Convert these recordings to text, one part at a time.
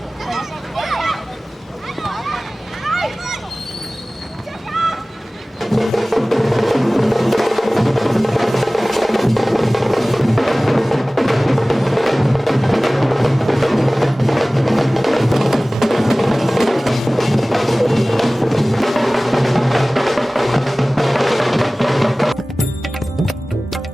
Yeah.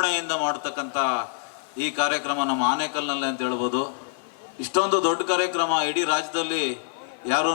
ವಿಜೃಂಭಣೆಯಿಂದ ಮಾಡ್ತಕ್ಕಂಥ ಈ ಕಾರ್ಯಕ್ರಮ ನಮ್ಮ ಆನೇಕಲ್ನಲ್ಲಿ ಅಂತ ಹೇಳ್ಬೋದು. ಇಷ್ಟೊಂದು ದೊಡ್ಡ ಕಾರ್ಯಕ್ರಮ ಇಡೀ ರಾಜ್ಯದಲ್ಲಿ ಯಾರೂ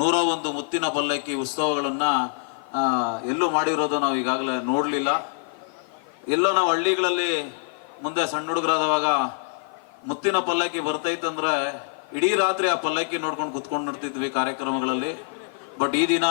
ನೂರ ಒಂದು ಮುತ್ತಿನ ಪಲ್ಲಕ್ಕಿ ಉತ್ಸವಗಳನ್ನು ಎಲ್ಲೂ ಮಾಡಿರೋದು ನಾವು ಈಗಾಗಲೇ ನೋಡಲಿಲ್ಲ. ಎಲ್ಲೋ ನಾವು ಹಳ್ಳಿಗಳಲ್ಲಿ ಮುಂದೆ ಸಣ್ಣ ಹುಡುಗರಾದವಾಗ ಮುತ್ತಿನ ಪಲ್ಲಕ್ಕಿ ಬರ್ತೈತಂದ್ರೆ ಇಡೀ ರಾತ್ರಿ ಆ ಪಲ್ಲಕ್ಕಿ ನೋಡ್ಕೊಂಡು ಕುತ್ಕೊಂಡು ನೋಡ್ತಿದ್ವಿ ಕಾರ್ಯಕ್ರಮಗಳಲ್ಲಿ. ಬಟ್ ಈ ದಿನ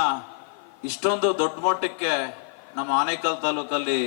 ಇಷ್ಟೊಂದು ದೊಡ್ಡ ಮಟ್ಟಕ್ಕೆ ನಮ್ಮ ಆನೇಕಲ್ ತಾಲೂಕಲ್ಲಿ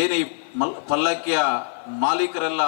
ಏನು ಈ ಮಲ್ ಪಲ್ಲಕ್ಕಿಯ ಮಾಲೀಕರೆಲ್ಲ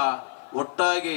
ಒಟ್ಟಾಗಿ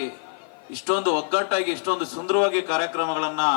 ಇಷ್ಟೊಂದು ಒಗ್ಗಟ್ಟಾಗಿ, ಇಷ್ಟೊಂದು ಸುಂದರವಾಗಿ ಕಾರ್ಯಕ್ರಮಗಳನ್ನು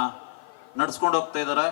ನಡೆಸ್ಕೊಂಡು ಹೋಗ್ತಾ ಇದ್ದಾರೆ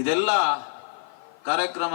ಇದೆಲ್ಲ ಕಾರ್ಯಕ್ರಮ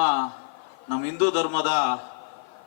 ನಮ್ಮ ಹಿಂದೂ ಧರ್ಮದ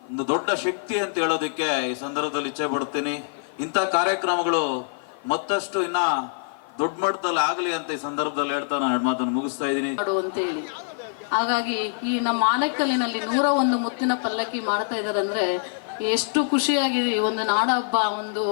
ಒಂದು ದೊಡ್ಡ ಶಕ್ತಿ ಅಂತ ಹೇಳೋದಕ್ಕೆ ಈ ಸಂದರ್ಭದಲ್ಲಿ ಇಚ್ಛೆ ಪಡ್ತೀನಿ. ಇಂಥ ಕಾರ್ಯಕ್ರಮಗಳು ಮತ್ತಷ್ಟು ಇನ್ನ ದೊಡ್ಡ ಮಟ್ಟದಲ್ಲಿ ಆಗಲಿ ಅಂತ ಈ ಸಂದರ್ಭದಲ್ಲಿ ಹೇಳ್ತಾ ನಾನು ಮಾತನ್ನು ಮುಗಿಸ್ತಾ ಇದ್ದೀನಿ. ಹಾಗಾಗಿ ಈ ನಮ್ಮ ಆನೆಕಲ್ಲಿನಲ್ಲಿ ನೂರ ಒಂದು ಮುತ್ತಿನ ಪಲ್ಲಕ್ಕಿ ಮಾಡ್ತಾ ಅಂದ್ರೆ ಎಷ್ಟು ಖುಷಿಯಾಗಿದೆ ಒಂದು ನಾಡ ಹಬ್ಬ ಒಂದು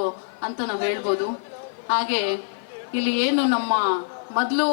ಅಂತ ನಾವು ಹೇಳ್ಬೋದು. ಹಾಗೆ ಇಲ್ಲಿ ಏನು ನಮ್ಮ ಮೊದಲು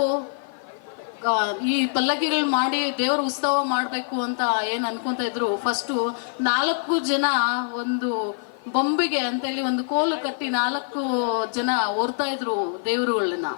ಈ ಪಲ್ಲಕ್ಕಿಗಳು ಮಾಡಿ ದೇವರ ಉತ್ಸವ ಮಾಡಬೇಕು ಅಂತ ಏನು ಅನ್ಕೊಂತ ಇದ್ರು ಫಸ್ಟು ನಾಲ್ಕು ಜನ ಒಂದು ಬೊಂಬಿಗೆ ಅಂತೇಳಿ ಒಂದು ಕೋಲು ಕಟ್ಟಿ ನಾಲ್ಕು ಜನ ಓರ್ತಾ ಇದ್ರು ದೇವರುಗಳನ್ನ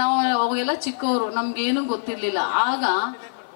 ನಾವು ಅವಾಗೆಲ್ಲ ಚಿಕ್ಕವರು, ನಮ್ಗೇನು ಗೊತ್ತಿರ್ಲಿಲ್ಲ. ಆಗ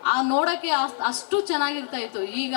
ಆ ನೋಡಕ್ಕೆ ಅಷ್ಟ್- ಚೆನ್ನಾಗಿರ್ತಾ ಇತ್ತು. ಈಗ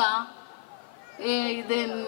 ಏ, ಇದೇನ್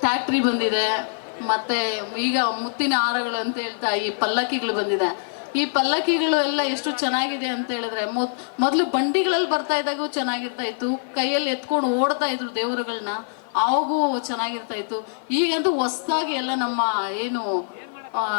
ಫ್ಯಾಕ್ಟ್ರಿ ಬಂದಿದೆ, ಮತ್ತೆ ಈಗ ಮುತ್ತಿನ ಹಾರಗಳು ಅಂತ ಹೇಳ್ತಾ ಈ ಪಲ್ಲಕ್ಕಿಗಳು ಬಂದಿದೆ. ಈ ಪಲ್ಲಕ್ಕಿಗಳು ಎಲ್ಲ ಎಷ್ಟು ಚೆನ್ನಾಗಿದೆ ಅಂತ ಹೇಳಿದ್ರೆ, ಮೊದ್, ಮೊದಲು ಬಂಡಿಗಳಲ್ಲಿ ಬರ್ತಾ ಇದ್ದಾಗೂ ಚೆನ್ನಾಗಿರ್ತಾ ಇತ್ತು. ಕೈಯಲ್ಲಿ ಎತ್ಕೊಂಡು ಓಡ್ತಾ ಇದ್ರು ದೇವರುಗಳನ್ನ ಅವಾಗೂ ಚೆನ್ನಾಗಿರ್ತಾ ಇತ್ತು. ಈಗಂತೂ ಹೊಸದಾಗಿ ಎಲ್ಲ ನಮ್ಮ ಏನು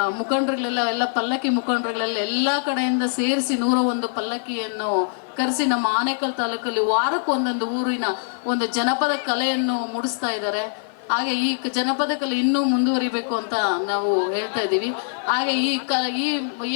ಮುಖಂಡರುಗಳೆಲ್ಲ, ಎಲ್ಲ ಪಲ್ಲಕ್ಕಿ ಮುಖಂಡರುಗಳೆಲ್ಲ ಎಲ್ಲ ಕಡೆಯಿಂದ ಸೇರಿಸಿ ನೂರ ಒಂದು ಪಲ್ಲಕ್ಕಿಯನ್ನು ಕರೆಸಿ ನಮ್ಮ ಆನೇಕಲ್ ತಾಲೂಕಲ್ಲಿ ವಾರಕ್ಕೆ ಒಂದೊಂದು ಊರಿನ ಒಂದು ಜನಪದ ಕಲೆಯನ್ನು ಮೂಡಿಸ್ತಾ ಇದ್ದಾರೆ. ಹಾಗೆ ಈ ಜನಪದ ಕಲೆ ಇನ್ನೂ ಮುಂದುವರಿಬೇಕು ಅಂತ ನಾವು ಹೇಳ್ತಾ ಇದ್ದೀವಿ. ಹಾಗೆ ಈ ಕ ಈ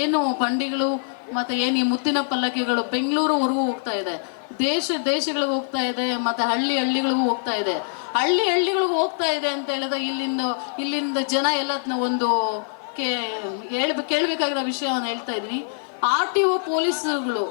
ಏನು ಬಂಡಿಗಳು ಮತ್ತೆ ಏನು ಈ ಮುತ್ತಿನ ಪಲ್ಲಕ್ಕಿಗಳು ಬೆಂಗಳೂರುವರೆಗೂ ಹೋಗ್ತಾ ಇದೆ. ದೇಶ ದೇಶಗಳಿಗೆ ಹೋಗ್ತಾ ಇದೆ ಮತ್ತೆ ಹಳ್ಳಿ ಹಳ್ಳಿಗಳಿಗೂ ಹೋಗ್ತಾ ಇದೆ. ಹಳ್ಳಿ ಹಳ್ಳಿಗಳಿಗೂ ಹೋಗ್ತಾ ಇದೆ ಅಂತ ಹೇಳಿದ್ರೆ ಇಲ್ಲಿಂದ ಇಲ್ಲಿಂದ ಜನ ಎಲ್ಲ ಒಂದು ಕೇ ಹೇಳ್ ಕೇಳಬೇಕಾಗಿರೋ ವಿಷಯವನ್ನು ಹೇಳ್ತಾ ಇದ್ದೀನಿ. ಆರ್ ಟಿ ಒ ಪೊಲೀಸ್ಗಳು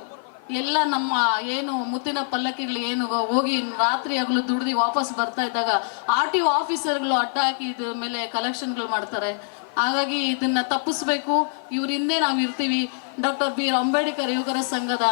ಎಲ್ಲ ನಮ್ಮ ಏನು ಮುತ್ತಿನ ಪಲ್ಲಕ್ಕಿಗಳು ಏನು ಹೋಗಿ ರಾತ್ರಿ ಹಗಲು ದುಡ್ದು ವಾಪಸ್ ಬರ್ತಾ ಇದ್ದಾಗ ಆರ್ ಟಿ ಒ ಆಫೀಸರ್ಗಳು ಅಡ್ಡ ಹಾಕಿ ಇದ್ರ ಮೇಲೆ ಕಲೆಕ್ಷನ್ಗಳು ಮಾಡ್ತಾರೆ. ಹಾಗಾಗಿ ಇದನ್ನ ತಪ್ಪಿಸ್ಬೇಕು. ಇವ್ರ ನಾವು ಇರ್ತೀವಿ. ಡಾಕ್ಟರ್ ಬಿ ಆರ್ ಅಂಬೇಡ್ಕರ್ ಯುವಕರ ಸಂಘದ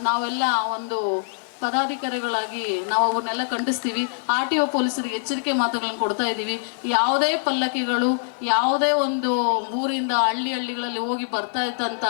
ನಾವೆಲ್ಲ ಒಂದು ಪದಾಧಿಕಾರಿಗಳಾಗಿ ನಾವು ಅವ್ರನ್ನೆಲ್ಲ ಖಂಡಿಸ್ತೀವಿ. ಆರ್ ಟಿ ಒ ಪೊಲೀಸರಿಗೆ ಎಚ್ಚರಿಕೆ ಮಾತುಗಳನ್ನು ಕೊಡ್ತಾ ಇದ್ದೀವಿ ಯಾವುದೇ ಪಲ್ಲಕ್ಕಿಗಳು, ಯಾವುದೇ ಒಂದು ಊರಿಂದ ಹಳ್ಳಿ ಹಳ್ಳಿಗಳಲ್ಲಿ ಹೋಗಿ ಬರ್ತಾ ಇದ್ದಂಥ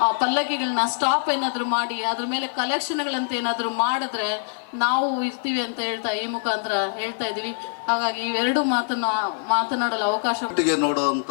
ಆ ಪಲ್ಲಕ್ಕಿಗಳನ್ನ ಸ್ಟಾಪ್ ಏನಾದರೂ ಮಾಡಿ, ಅದ್ರ ಮೇಲೆ ಕಲೆಕ್ಷನ್ಗಳಂತ ಏನಾದರೂ ಮಾಡಿದ್ರೆ ನಾವು ಇರ್ತೀವಿ ಅಂತ ಹೇಳ್ತಾ ಈ ಮುಖಾಂತರ ಹೇಳ್ತಾ ಇದ್ದೀವಿ. ಹಾಗಾಗಿ ಇವೆರಡು ಮಾತನ್ನು, ಮಾತನಾಡಲು ಅವಕಾಶ ನೋಡುವಂಥ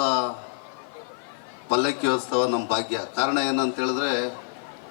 ಪಲ್ಲಕ್ಕಿ ಉತ್ಸವ ನಮ್ಮ ಭಾಗ್ಯ. ಕಾರಣ ಏನಂತ ಹೇಳಿದ್ರೆ,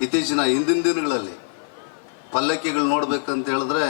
ಇತ್ತೀಚಿನ ಹಿಂದಿನ ದಿನಗಳಲ್ಲಿ ಪಲ್ಲಕ್ಕಿಗಳು ನೋಡ್ಬೇಕಂತ ಹೇಳಿದ್ರೆ,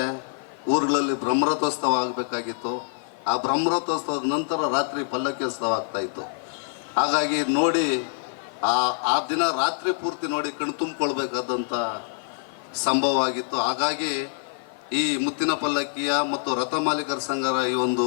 ಊರುಗಳಲ್ಲಿ ಬ್ರಹ್ಮರಥೋತ್ಸವ ಆಗಬೇಕಾಗಿತ್ತು. ಆ ಬ್ರಹ್ಮರಥೋತ್ಸವದ ನಂತರ ರಾತ್ರಿ ಪಲ್ಲಕ್ಕಿ ಉತ್ಸವ ಆಗ್ತಾ ಇತ್ತು. ಹಾಗಾಗಿ ನೋಡಿ ಆ ಆ ದಿನ ರಾತ್ರಿ ಪೂರ್ತಿ ನೋಡಿ ಕಣ್ ತುಂಬಿಕೊಳ್ಬೇಕಾದಂಥ ಸಂಭವ ಆಗಿತ್ತು ಹಾಗಾಗಿ ಈ ಮುತ್ತಿನ ಪಲ್ಲಕ್ಕಿಯ ಮತ್ತು ರಥ ಮಾಲೀಕರ ಸಂಘರ ಈ ಒಂದು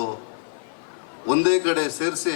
ಒಂದೇ ಕಡೆ ಸೇರಿಸಿ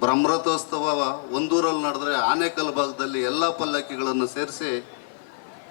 ಬ್ರಹ್ಮರಥೋತ್ಸವ ಒಂದೂರಲ್ಲಿ ನಡೆದ್ರೆ ಆನೇಕಲ್ ಭಾಗದಲ್ಲಿ ಎಲ್ಲ ಪಲ್ಲಕ್ಕಿಗಳನ್ನು ಸೇರಿಸಿ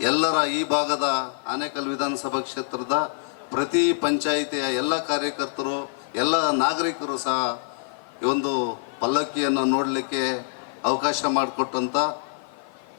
ಎಲ್ಲರ ಈ ಭಾಗದ ಆನೇಕಲ್ ವಿಧಾನಸಭಾ ಕ್ಷೇತ್ರದ ಪ್ರತಿ ಪಂಚಾಯಿತಿಯ ಎಲ್ಲ ಕಾರ್ಯಕರ್ತರು, ಎಲ್ಲ ನಾಗರಿಕರು ಸಹ ಈ ಒಂದು ಪಲ್ಲಕ್ಕಿಯನ್ನು ನೋಡಲಿಕ್ಕೆ ಅವಕಾಶ ಮಾಡಿಕೊಟ್ಟಂಥ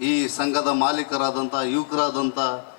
ಈ ಸಂಘದ ಮಾಲೀಕರಾದಂಥ ಯುವಕರಾದಂಥ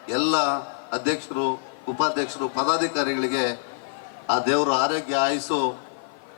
ಎಲ್ಲ ಅಧ್ಯಕ್ಷರು, ಉಪಾಧ್ಯಕ್ಷರು, ಪದಾಧಿಕಾರಿಗಳಿಗೆ ಆ ದೇವರು ಆರೋಗ್ಯ ಆಯಿಸು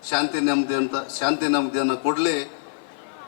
ಶಾಂತಿ ನೆಮ್ಮದಿ ಅಂತ, ಶಾಂತಿ ನೆಮ್ಮದಿಯನ್ನು ಕೊಡಲಿ.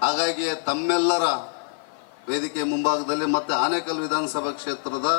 ಹಾಗಾಗಿ ತಮ್ಮೆಲ್ಲರ ವೇದಿಕೆ ಮುಂಭಾಗದಲ್ಲಿ ಮತ್ತು ಆನೇಕಲ್ ವಿಧಾನಸಭಾ ಕ್ಷೇತ್ರದ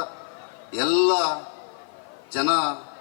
ಎಲ್ಲ ಜನ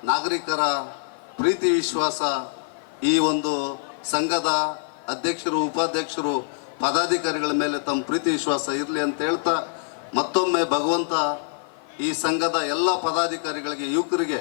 ನಾಗರಿಕರ ಪ್ರೀತಿ, ವಿಶ್ವಾಸ ಈ ಒಂದು ಸಂಘದ ಅಧ್ಯಕ್ಷರು, ಉಪಾಧ್ಯಕ್ಷರು ಪದಾಧಿಕಾರಿಗಳ ಮೇಲೆ ತಮ್ಮ ಪ್ರೀತಿ ವಿಶ್ವಾಸ ಇರಲಿ ಅಂತ ಹೇಳ್ತಾ ಮತ್ತೊಮ್ಮೆ ಭಗವಂತ ಈ ಸಂಘದ ಎಲ್ಲ ಪದಾಧಿಕಾರಿಗಳಿಗೆ, ಯುವಕರಿಗೆ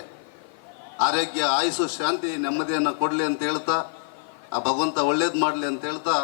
ಆರೋಗ್ಯ ಆಯುಸು ಶಾಂತಿ, ನೆಮ್ಮದಿಯನ್ನು ಕೊಡಲಿ ಅಂತ ಹೇಳ್ತಾ, ಆ ಭಗವಂತ ಒಳ್ಳೇದು ಮಾಡಲಿ ಅಂತ ಹೇಳ್ತಾ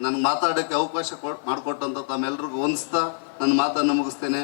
ನನಗೆ ಮಾತಾಡೋಕ್ಕೆ ಅವಕಾಶ ಕೊ ಮಾಡಿಕೊಟ್ಟಂತ ತಮ್ಮೆಲ್ರಿಗೂ ಹೊಂದಿಸ್ತಾ ನನ್ನ ಮಾತನ್ನು ಮುಗಿಸ್ತೇನೆ.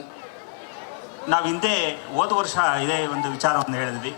ನಾವು ಹಿಂದೆ ಹೋದ ವರ್ಷ ಇದೇ ಒಂದು ವಿಚಾರವನ್ನು ಹೇಳಿದ್ವಿ.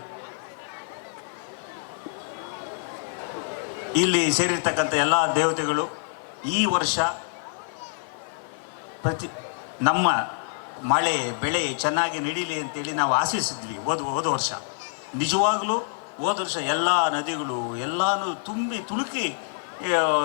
ಇಲ್ಲಿ ಸೇರಿರ್ತಕ್ಕಂಥ ಎಲ್ಲ ದೇವತೆಗಳು ಈ ವರ್ಷ ಪ್ರತಿ ನಮ್ಮ ಮಳೆ, ಬೆಳೆ ಚೆನ್ನಾಗಿ ನಡೀಲಿ ಅಂತೇಳಿ ನಾವು ಆಶಿಸಿದ್ವಿ ಹೋದ ಹೋದ ವರ್ಷ. ನಿಜವಾಗಲೂ ಹೋದ ವರ್ಷ ಎಲ್ಲ ನದಿಗಳು ಎಲ್ಲಾನು ತುಂಬಿ ತುಳುಕಿ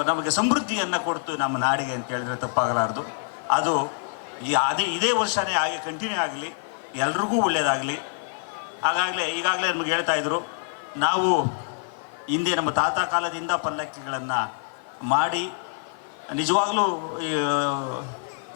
ನಮಗೆ ಸಮೃದ್ಧಿಯನ್ನು ಕೊಡ್ತು ನಮ್ಮ ನಾಡಿಗೆ ಅಂತ ಹೇಳಿದ್ರೆ ತಪ್ಪಾಗಲಾರ್ದು. ಅದು ಈ ಅದೇ, ಇದೇ ವರ್ಷನೇ ಹಾಗೆ ಕಂಟಿನ್ಯೂ ಆಗಲಿ, ಎಲ್ರಿಗೂ ಒಳ್ಳೆಯದಾಗಲಿ ಹಾಗಾಗಲೇ ಈಗಾಗಲೇ ನಮಗೆ ಹೇಳ್ತಾ ಇದ್ರು, ನಾವು ಹಿಂದೆ ನಮ್ಮ ತಾತ ಕಾಲದಿಂದ ಪಲ್ಲಕ್ಕಿಗಳನ್ನು ಮಾಡಿ ನಿಜವಾಗ್ಲೂ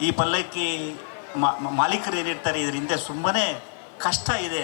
ಈ, ಪಲ್ಲಕ್ಕಿ ಮಾಲೀಕರು ಏನಿರ್ತಾರೆ ಇದ್ರ ಹಿಂದೆ ಸುಮ್ಮನೆ ಕಷ್ಟ ಇದೆ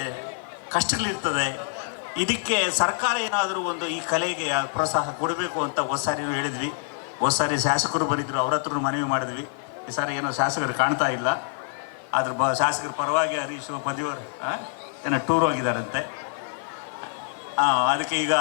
ಕಷ್ಟಗಳಿರ್ತದೆ ಇದಕ್ಕೆ ಸರ್ಕಾರ ಏನಾದರೂ ಒಂದು ಈ ಕಲೆಗೆ ಪ್ರೋತ್ಸಾಹ ಕೊಡಬೇಕು ಅಂತ ಹೋದ ಹೇಳಿದ್ವಿ. ಹೋದ ಶಾಸಕರು ಬರಿದ್ರು ಅವ್ರ ಹತ್ರ ಮನವಿ ಮಾಡಿದ್ವಿ. ಈ ಸಾರಿ ಏನೋ ಶಾಸಕರು ಕಾಣ್ತಾ ಇಲ್ಲ. ಅದ್ರ ಬ ಶಾಸಕರು ಪರವಾಗಿ ಹರೀಶ್ ಪದಿವರು ಏನೋ ಟೂರ್ ಹೋಗಿದ್ದಾರಂತೆ. ಅದಕ್ಕೆ ಈಗ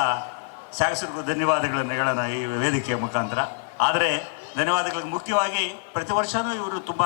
ಶಾಸಕರಿಗೂ ಧನ್ಯವಾದಗಳನ್ನು ಹೇಳೋಣ ಈ ವೇದಿಕೆಯ ಮುಖಾಂತರ. ಆದರೆ ಧನ್ಯವಾದಗಳಿಗೆ ಮುಖ್ಯವಾಗಿ ಪ್ರತಿ ವರ್ಷವೂ ಇವರು ತುಂಬ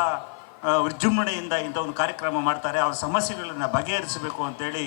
ವಿಜೃಂಭಣೆಯಿಂದ ಇಂಥ ಒಂದು ಕಾರ್ಯಕ್ರಮ ಮಾಡ್ತಾರೆ. ಅವ್ರ ಸಮಸ್ಯೆಗಳನ್ನು ಬಗೆಹರಿಸಬೇಕು ಅಂತೇಳಿ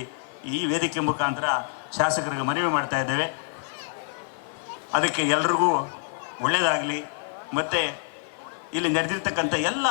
ಈ ವೇದಿಕೆ ಮುಖಾಂತರ ಶಾಸಕರಿಗೆ ಮನವಿ ಮಾಡ್ತಾ ಇದ್ದೇವೆ. ಅದಕ್ಕೆ ಎಲ್ರಿಗೂ ಒಳ್ಳೆಯದಾಗಲಿ ಮತ್ತು ಇಲ್ಲಿ ನಡೆದಿರ್ತಕ್ಕಂಥ ಎಲ್ಲ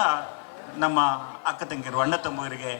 ನಮ್ಮ ಅಕ್ಕ ತಂಗಿಯರು, ಅಣ್ಣ ತಮ್ಮವರಿಗೆ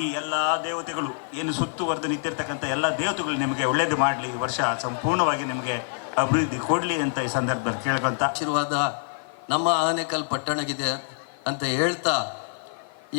ಈ ಎಲ್ಲ ದೇವತೆಗಳು, ಏನು ಸುತ್ತುವರೆದು ನಿಂತಿರ್ತಕ್ಕಂಥ ಎಲ್ಲ ದೇವತೆಗಳು ನಿಮಗೆ ಒಳ್ಳೇದು ಮಾಡಲಿ. ಈ ವರ್ಷ ಸಂಪೂರ್ಣವಾಗಿ ನಿಮಗೆ ಅಭಿವೃದ್ಧಿ ಕೊಡಲಿ ಅಂತ ಈ ಸಂದರ್ಭದಲ್ಲಿ ಕೇಳ್ಕೊಂತ. ಆಶೀರ್ವಾದ ನಮ್ಮ ಆನೆಕಲ್ ಪಟ್ಟಣಗಿದೆ ಅಂತ ಹೇಳ್ತಾ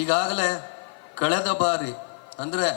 ಈಗಾಗಲೇ ಕಳೆದ ಬಾರಿ, ಅಂದರೆ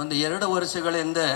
ಒಂದು ಎರಡು ವರ್ಷಗಳ ಹಿಂದೆ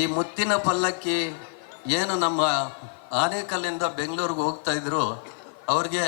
ಈ ಮುತ್ತಿನ ಪಲ್ಲಕ್ಕಿ ಏನು ನಮ್ಮ ಆನೇಕಲ್ಲಿಂದ ಬೆಂಗಳೂರಿಗೆ ಹೋಗ್ತಾ ಇದ್ರು, ಅವ್ರಿಗೆ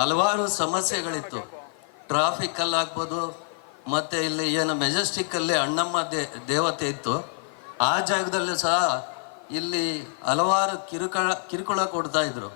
ಹಲವಾರು ಸಮಸ್ಯೆಗಳಿತ್ತು. ಟ್ರಾಫಿಕಲ್ಲಾಗ್ಬೋದು ಮತ್ತು ಇಲ್ಲಿ ಏನು ಮೆಜೆಸ್ಟಿಕ್ಕಲ್ಲಿ ಅಣ್ಣಮ್ಮ ದೇವತೆ ಇತ್ತು. ಆ ಜಾಗದಲ್ಲೂ ಸಹ ಇಲ್ಲಿ ಹಲವಾರು ಕಿರುಕಳ, ಕಿರುಕುಳ ಕೊಡ್ತಾ ಇದ್ರು.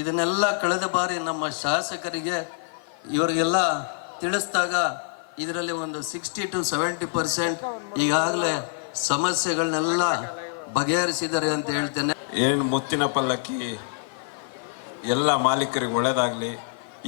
ಇದನ್ನೆಲ್ಲ ಕಳೆದ ಬಾರಿ ನಮ್ಮ ಶಾಸಕರಿಗೆ ಇವರಿಗೆಲ್ಲ ತಿಳಿಸಿದಾಗ ಇದರಲ್ಲಿ ಒಂದು ಸಿಕ್ಸ್ಟಿ ಟು ಸೆವೆಂಟಿ ಪರ್ಸೆಂಟ್ ಈಗಾಗಲೇ ಸಮಸ್ಯೆಗಳನ್ನೆಲ್ಲ ಬಗೆಹರಿಸಿದ್ದಾರೆ ಅಂತ ಹೇಳ್ತೇನೆ. ಏನು ಮುತ್ತಿನ ಪಲ್ಲಕ್ಕಿ ಎಲ್ಲ ಮಾಲೀಕರಿಗೆ ಒಳ್ಳೆಯದಾಗಲಿ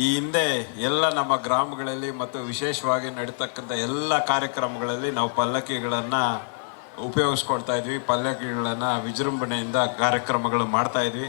ಈ ಹಿಂದೆ ಎಲ್ಲ ನಮ್ಮ ಗ್ರಾಮಗಳಲ್ಲಿ ಮತ್ತು ವಿಶೇಷವಾಗಿ ನಡೀತಕ್ಕಂಥ ಎಲ್ಲ ಕಾರ್ಯಕ್ರಮಗಳಲ್ಲಿ ನಾವು ಪಲ್ಲಕ್ಕಿಗಳನ್ನು ಉಪಯೋಗಿಸ್ಕೊಳ್ತಾ ಇದ್ವಿ. ಪಲ್ಲಕ್ಕಿಗಳನ್ನು ವಿಜೃಂಭಣೆಯಿಂದ ಕಾರ್ಯಕ್ರಮಗಳು ಮಾಡ್ತಾ ಇದ್ವಿ.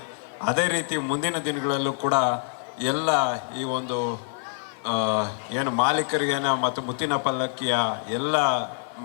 ಅದೇ ರೀತಿ ಮುಂದಿನ ದಿನಗಳಲ್ಲೂ ಕೂಡ ಎಲ್ಲ ಈ ಒಂದು ಏನು ಮಾಲೀಕರಿಗೇನ ಮತ್ತು ಮುತ್ತಿನ ಪಲ್ಲಕ್ಕಿಯ ಎಲ್ಲ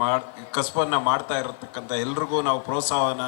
ಮಾಡಿ, ಕಸಬನ್ನು ಮಾಡ್ತಾ ಇರತಕ್ಕಂಥ ಎಲ್ರಿಗೂ ನಾವು ಪ್ರೋತ್ಸಾಹನ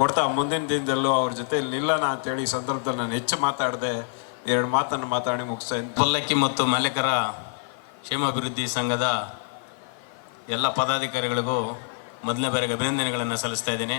ಕೊಡ್ತಾ ಮುಂದಿನ ದಿನದಲ್ಲೂ ಅವ್ರ ಜೊತೆ ನಿಲ್ಲೋಣ ಅಂತೇಳಿ ಈ ಸಂದರ್ಭದಲ್ಲಿ ನಾನು ಹೆಚ್ಚು ಮಾತಾಡದೆ. ಎರಡು ಮಾತನ್ನು ಮಾತಾಡಿ ಮುಗಿಸ್ತಾ. ಪಲ್ಲಕ್ಕಿ ಮತ್ತು ಮಾಲೀಕರ ಕ್ಷೇಮಾಭಿವೃದ್ಧಿ ಸಂಘದ ಎಲ್ಲ ಪದಾಧಿಕಾರಿಗಳಿಗೂ ಮೊದಲನೇ ಬಾರಿಗೆ ಅಭಿನಂದನೆಗಳನ್ನು ಸಲ್ಲಿಸ್ತಾ ಇದ್ದೀನಿ.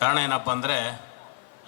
ಕಾರಣ ಏನಪ್ಪ ಅಂದರೆ,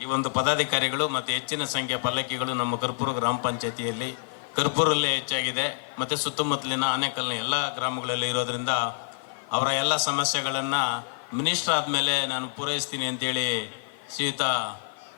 ಈ ಒಂದು ಪದಾಧಿಕಾರಿಗಳು ಮತ್ತು ಹೆಚ್ಚಿನ ಸಂಖ್ಯೆಯ ಪಲ್ಲಕ್ಕಿಗಳು ನಮ್ಮ ಕರ್ಪೂರ ಗ್ರಾಮ ಪಂಚಾಯತಿಯಲ್ಲಿ ಕರ್ಪೂರಲ್ಲೇ ಹೆಚ್ಚಾಗಿದೆ. ಮತ್ತು ಸುತ್ತಮುತ್ತಲಿನ ಆನೇಕಲ್ನ ಎಲ್ಲ ಗ್ರಾಮಗಳಲ್ಲಿ ಇರೋದ್ರಿಂದ ಅವರ ಎಲ್ಲ ಸಮಸ್ಯೆಗಳನ್ನು ಮಿನಿಸ್ಟರ್ ಆದಮೇಲೆ ನಾನು ಪೂರೈಸ್ತೀನಿ ಅಂತೇಳಿ ಶ್ರೀಯುತ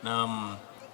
ನಮ್ಮ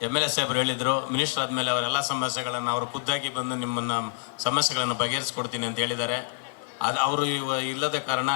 ಎಂ ಎಲ್ ಎ ಸಾಹೇಬರು ಹೇಳಿದರು. ಮಿನಿಸ್ಟರ್ ಆದಮೇಲೆ ಅವರೆಲ್ಲ ಸಮಸ್ಯೆಗಳನ್ನು ಅವರು ಖುದ್ದಾಗಿ ಬಂದು ನಿಮ್ಮನ್ನು ಸಮಸ್ಯೆಗಳನ್ನು ಬಗೆಹರಿಸ್ಕೊಡ್ತೀನಿ ಅಂತ ಹೇಳಿದ್ದಾರೆ. ಅದು ಅವರು ಇಲ್ಲದ ಕಾರಣ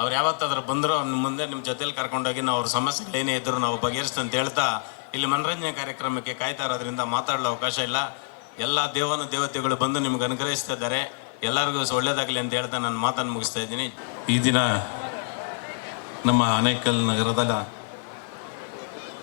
ಅವ್ರು ಯಾವತ್ತಾದ್ರು ಬಂದರೂ ಅವ್ರ ಮುಂದೆ ನಿಮ್ಮ ಜೊತೆಲಿ ಕರ್ಕೊಂಡೋಗಿ ನಾವು ಅವ್ರ ಸಮಸ್ಯೆಗಳೇನೇ ಇದ್ದರೂ ನಾವು ಬಗೆಹರಿಸ್ತ ಅಂತ ಹೇಳ್ತಾ ಇಲ್ಲಿ ಮನರಂಜನೆ ಕಾರ್ಯಕ್ರಮಕ್ಕೆ ಕಾಯ್ತಾ ಇರೋದ್ರಿಂದ ಮಾತಾಡಲು ಅವಕಾಶ ಇಲ್ಲ. ಎಲ್ಲ ದೇವನ ದೇವತೆಗಳು ಬಂದು ನಿಮ್ಗೆ ಅನುಗ್ರಹಿಸ್ತಾ ಇದ್ದಾರೆ. ಎಲ್ಲರಿಗೂ ಒಳ್ಳೇದಾಗಲಿ ಅಂತ ಹೇಳ್ತಾ ನಾನು ಮಾತನ್ನು ಮುಗಿಸ್ತಾ ಇದ್ದೀನಿ. ಈ ದಿನ ನಮ್ಮ ಆನೇಕಲ್ ನಗರದ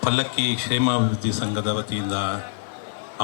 ಪಲ್ಲಕ್ಕಿ ಕ್ಷೇಮಾಭಿವೃದ್ಧಿ ಸಂಘದ ವತಿಯಿಂದ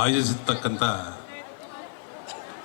ಆಯೋಜಿಸಿರ್ತಕ್ಕಂಥ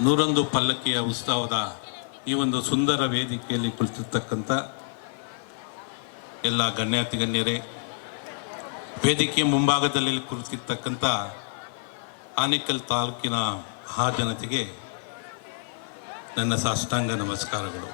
ನೂರೊಂದು ಪಲ್ಲಕ್ಕಿಯ ಉತ್ಸವದ ಈ ಒಂದು ಸುಂದರ ವೇದಿಕೆಯಲ್ಲಿ ಕುಳಿತಿರ್ತಕ್ಕಂಥ ಎಲ್ಲ ಗಣ್ಯಾತಿ ಗಣ್ಯರೇ ವೇದಿಕೆಯ ಮುಂಭಾಗದಲ್ಲಿ ಕುಳಿತಿರ್ತಕ್ಕಂಥ ಆನೇಕಲ್ ತಾಲೂಕಿನ ಮಹಾಜನತೆಗೆ ನನ್ನ ಸಾಷ್ಟಾಂಗ ನಮಸ್ಕಾರಗಳು.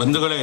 ಬಂಧುಗಳೇ,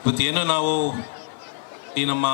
ಇವತ್ತೇನು ನಾವು ಈ ನಮ್ಮ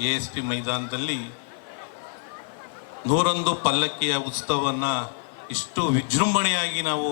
ಎ ಎಸ್ ಪಿ ಮೈದಾನದಲ್ಲಿ ನೂರೊಂದು ಪಲ್ಲಕ್ಕಿಯ ಉತ್ಸವವನ್ನು ಇಷ್ಟು ವಿಜೃಂಭಣೆಯಾಗಿ ನಾವು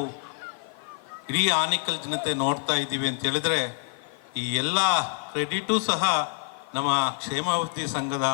ಇಡೀ ಆನೇಕಲ್ ಜನತೆ ನೋಡ್ತಾ ಇದ್ದೀವಿ ಅಂತ ಹೇಳಿದ್ರೆ ಈ ಎಲ್ಲ ಕ್ರೆಡಿಟು ಸಹ ನಮ್ಮ ಕ್ಷೇಮಾಭಿವೃದ್ಧಿ ಸಂಘದ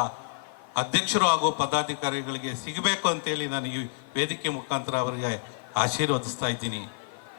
ಅಧ್ಯಕ್ಷರು ಹಾಗೂ ಪದಾಧಿಕಾರಿಗಳಿಗೆ ಸಿಗಬೇಕು ಅಂತೇಳಿ ನಾನು ಈ ವೇದಿಕೆ ಮುಖಾಂತರ ಅವರಿಗೆ ಆಶೀರ್ವದಿಸ್ತಾ ಇದ್ದೀನಿ.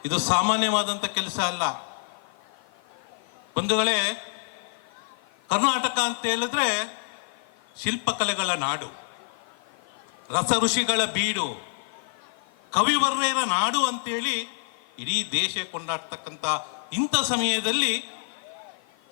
ಇದು ಸಾಮಾನ್ಯವಾದಂಥ ಕೆಲಸ ಅಲ್ಲ. ಬಂಧುಗಳೇ, ಕರ್ನಾಟಕ ಅಂತ ಹೇಳಿದ್ರೆ ಶಿಲ್ಪಕಲೆಗಳ ನಾಡು ರಸ ಋಷಿಗಳ ಬೀಡು ಕವಿವರ್ಯರ ನಾಡು ಅಂತೇಳಿ ಇಡೀ ದೇಶ ಕೊಂಡಾಡ್ತಕ್ಕಂಥ ಇಂಥ ಸಮಯದಲ್ಲಿ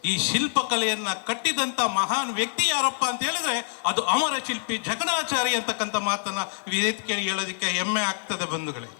ಈ ಶಿಲ್ಪಕಲೆಯನ್ನ ಕಟ್ಟಿದಂತ ಮಹಾನ್ ವ್ಯಕ್ತಿ ಯಾರಪ್ಪ ಅಂತ ಹೇಳಿದ್ರೆ ಅದು ಅಮರ ಶಿಲ್ಪಿ ಜಗಣಾಚಾರಿ ಅಂತಕ್ಕಂಥ ಮಾತನ್ನ ವೇದಿಕೆಯಲ್ಲಿ ಹೇಳೋದಕ್ಕೆ ಹೆಮ್ಮೆ ಆಗ್ತದೆ ಬಂಧುಗಳೇ.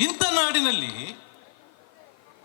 ಇಂಥ ನಾಡಿನಲ್ಲಿ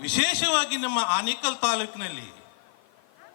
ವಿಶೇಷವಾಗಿ ನಮ್ಮ ಆನೇಕಲ್ ತಾಲೂಕಿನಲ್ಲಿ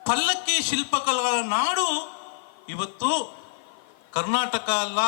ಪಲ್ಲಕ್ಕಿ ಶಿಲ್ಪಕಲೆಗಳ ನಾಡು ಇವತ್ತು ಕರ್ನಾಟಕ ಅಲ್ಲ,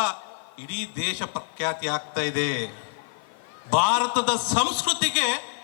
ಇಡೀ ದೇಶ ಪ್ರಖ್ಯಾತಿ ಆಗ್ತಾ ಇದೆ. ಭಾರತದ ಸಂಸ್ಕೃತಿಗೆ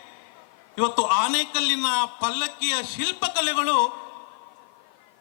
ಇವತ್ತು ಆನೇಕಲ್ಲಿನ ಪಲ್ಲಕ್ಕಿಯ ಶಿಲ್ಪಕಲೆಗಳು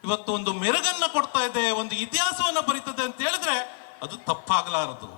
ಇವತ್ತು ಒಂದು ಮೆರುಗನ್ನ ಕೊಡ್ತಾ ಇದೆ, ಒಂದು ಇತಿಹಾಸವನ್ನ ಬರೀತದೆ ಅಂತ ಹೇಳಿದ್ರೆ ಅದು ತಪ್ಪಾಗಲಾರದು.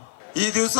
ಈ ದಿವಸ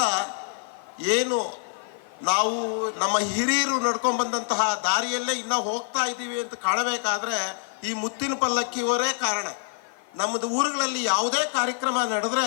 ಏನು ನಾವು ನಮ್ಮ ಹಿರಿಯರು ನಡ್ಕೊಂಡ್ ಬಂದಂತಹ ದಾರಿಯಲ್ಲೇ ಇನ್ನ ಹೋಗ್ತಾ ಇದ್ದೀವಿ ಅಂತ ಕಾಣಬೇಕಾದ್ರೆ ಈ ಮುತ್ತಿನ ಪಲ್ಲಕ್ಕಿಯವರೇ ಕಾರಣ. ನಮ್ಮದು ಊರುಗಳಲ್ಲಿ ಯಾವುದೇ ಕಾರ್ಯಕ್ರಮ ನಡೆದ್ರೆ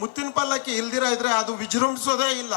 ಮುತ್ತಿನ ಪಲ್ಲಕ್ಕಿ ಇಲ್ದಿರ ಇದ್ರೆ ಅದು ವಿಜೃಂಭಿಸೋದೇ ಇಲ್ಲ.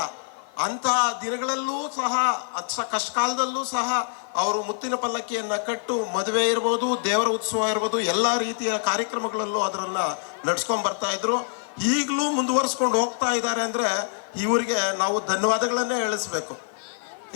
ಅಂತಹ ದಿನಗಳಲ್ಲೂ ಸಹ ಅಚ್ಚ ಕಷ್ಟಕಾಲದಲ್ಲೂ ಸಹ ಅವರು ಮುತ್ತಿನ ಪಲ್ಲಕ್ಕಿಯನ್ನು ಕಟ್ಟು ಮದುವೆ ಇರ್ಬೋದು, ದೇವರ ಉತ್ಸವ ಇರ್ಬೋದು, ಎಲ್ಲ ರೀತಿಯ ಕಾರ್ಯಕ್ರಮಗಳಲ್ಲೂ ಅದರನ್ನ ನಡ್ಸ್ಕೊಂಡ್ ಬರ್ತಾ ಇದ್ರು. ಈಗಲೂ ಮುಂದುವರಿಸ್ಕೊಂಡು ಹೋಗ್ತಾ ಇದ್ದಾರೆ ಅಂದ್ರೆ ಇವರಿಗೆ ನಾವು ಧನ್ಯವಾದಗಳನ್ನೇ ಹೇಳಿಸ್ಬೇಕು.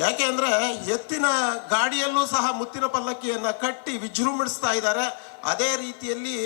ಯಾಕೆ ಅಂದರೆ ಎತ್ತಿನ ಗಾಡಿಯಲ್ಲೂ ಸಹ ಮುತ್ತಿನ ಪಲ್ಲಕ್ಕಿಯನ್ನು ಕಟ್ಟಿ ವಿಜೃಂಭಿಸ್ತಾ ಇದ್ದಾರೆ. ಅದೇ ರೀತಿಯಲ್ಲಿ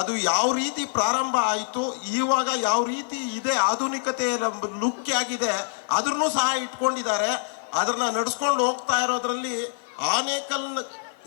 ಅದು ಯಾವ ರೀತಿ ಪ್ರಾರಂಭ ಆಯಿತು, ಇವಾಗ ಯಾವ ರೀತಿ ಇದೆ ಆಧುನಿಕತೆ ಲುಕ್ ಆಗಿದೆ ಅದನ್ನು ಸಹ ಇಟ್ಕೊಂಡಿದ್ದಾರೆ. ಅದನ್ನು ನಡೆಸ್ಕೊಂಡು ಹೋಗ್ತಾ ಇರೋದ್ರಲ್ಲಿ ಆನೇಕಲ್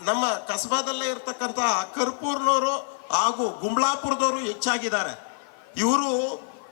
ನಮ್ಮ ಕಸಬಾದಲ್ಲೇ ಇರತಕ್ಕಂಥ ಕರ್ಪೂರ್ನವರು ಹಾಗೂ ಗುಂಬ್ಳಾಪುರದವರು ಹೆಚ್ಚಾಗಿದ್ದಾರೆ. ಇವರು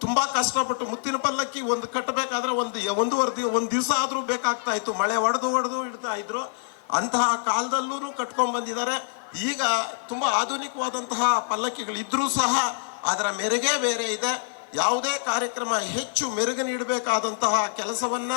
ತುಂಬಾ ಕಷ್ಟಪಟ್ಟು ಮುತ್ತಿನ ಪಲ್ಲಕ್ಕಿ ಒಂದು ಕಟ್ಟಬೇಕಾದ್ರೆ ಒಂದು ಒಂದೂವರೆ ದಿವ ಒಂದು ದಿವಸ ಆದರೂ ಬೇಕಾಗ್ತಾ ಇತ್ತು. ಮಳೆ ಒಡೆದು ಹೊಡೆದು ಇಡ್ತಾ ಇದ್ರು. ಅಂತಹ ಕಾಲದಲ್ಲೂ ಕಟ್ಕೊಂಡ್ ಬಂದಿದ್ದಾರೆ. ಈಗ ತುಂಬಾ ಆಧುನಿಕವಾದಂತಹ ಪಲ್ಲಕ್ಕಿಗಳು ಇದ್ರೂ ಸಹ ಅದರ ಮೆರುಗೇ ಬೇರೆ ಇದೆ. ಯಾವುದೇ ಕಾರ್ಯಕ್ರಮ ಹೆಚ್ಚು ಮೆರುಗು ನೀಡಬೇಕಾದಂತಹ ಕೆಲಸವನ್ನ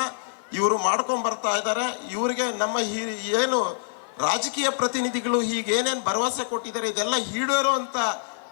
ಇವರು ಮಾಡ್ಕೊಂಡ್ ಬರ್ತಾ ಇದ್ದಾರೆ. ಇವರಿಗೆ ನಮ್ಮ ಹಿ- ಏನು ರಾಜಕೀಯ ಪ್ರತಿನಿಧಿಗಳು ಹೀಗೇನೇನು ಭರವಸೆ ಕೊಟ್ಟಿದ್ದಾರೆ, ಇದೆಲ್ಲ ಈಡೇರುವಂತ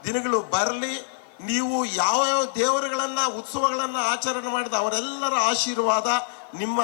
ದಿನಗಳು ಬರಲಿ. ನೀವು ಯಾವ ಯಾವ ದೇವರುಗಳನ್ನ, ಉತ್ಸವಗಳನ್ನ ಆಚರಣೆ ಮಾಡಿದ ಅವರೆಲ್ಲರ ಆಶೀರ್ವಾದ ನಿಮ್ಮ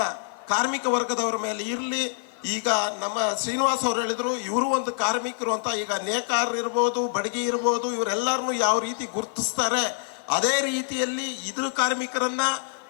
ಕಾರ್ಮಿಕ ವರ್ಗದವರ ಮೇಲೆ ಇರಲಿ. ಈಗ ನಮ್ಮ ಶ್ರೀನಿವಾಸ್ ಅವ್ರು ಹೇಳಿದ್ರು, ಇವರು ಒಂದು ಕಾರ್ಮಿಕರು ಅಂತ ಈಗ ನೇಕಾರ ಇರ್ಬೋದು, ಬಡಗಿ ಇರ್ಬೋದು, ಇವರೆಲ್ಲರನ್ನು ಯಾವ ರೀತಿ ಗುರುತಿಸ್ತಾರೆ, ಅದೇ ರೀತಿಯಲ್ಲಿ ಇದ್ರ ಕಾರ್ಮಿಕರನ್ನ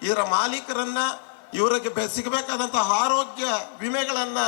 ಇದರ ಮಾಲೀಕರನ್ನ, ಇವರಿಗೆ ಸಿಗಬೇಕಾದಂತಹ ಆರೋಗ್ಯ ವಿಮೆಗಳನ್ನ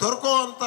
ದೊರಕುವಂತ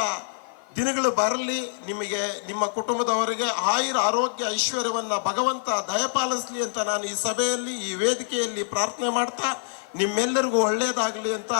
ದಿನಗಳು ಬರಲಿ ನಿಮಗೆ, ನಿಮ್ಮ ಕುಟುಂಬದವರಿಗೆ ಆಯುರ ಆರೋಗ್ಯ ಐಶ್ವರ್ಯವನ್ನು ಭಗವಂತ ದಯಪಾಲಿಸಲಿ ಅಂತ ನಾನು ಈ ಸಭೆಯಲ್ಲಿ, ಈ ವೇದಿಕೆಯಲ್ಲಿ ಪ್ರಾರ್ಥನೆ ಮಾಡ್ತಾ, ನಿಮ್ಮೆಲ್ಲರಿಗೂ ಒಳ್ಳೆಯದಾಗಲಿ ಅಂತ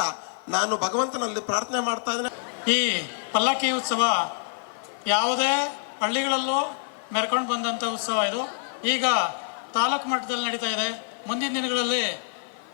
ನಾನು ಭಗವಂತನಲ್ಲಿ ಪ್ರಾರ್ಥನೆ ಮಾಡ್ತಾ ಇದ್ದೇನೆ. ಈ ಪಲ್ಲಕ್ಕಿ ಉತ್ಸವ ಯಾವುದೇ ಹಳ್ಳಿಗಳಲ್ಲೂ ಮೆರ್ಕೊಂಡು ಬಂದಂಥ ಉತ್ಸವ ಇದು. ಈಗ ತಾಲೂಕು ಮಟ್ಟದಲ್ಲಿ ನಡೀತಾ ಇದೆ. ಮುಂದಿನ ದಿನಗಳಲ್ಲಿ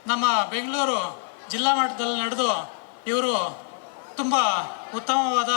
ನಮ್ಮ ಬೆಂಗಳೂರು ಜಿಲ್ಲಾ ಮಟ್ಟದಲ್ಲಿ ನಡೆದು ಇವರು ತುಂಬ ಉತ್ತಮವಾದ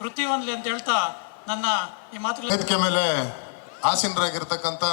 ವೃತ್ತಿ ಅಂತ ಹೇಳ್ತಾ ನನ್ನ ಈ ಮಾತುಗಳ ವೇದಿಕೆ ಮೇಲೆ ಆಸೀನರಾಗಿರ್ತಕ್ಕಂಥ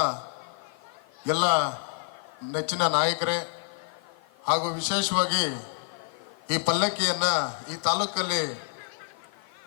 ಎಲ್ಲ ನೆಚ್ಚಿನ ನಾಯಕರೇ ಹಾಗೂ ವಿಶೇಷವಾಗಿ ಈ ಪಲ್ಲಕ್ಕಿಯನ್ನ ಈ ತಾಲೂಕಲ್ಲಿ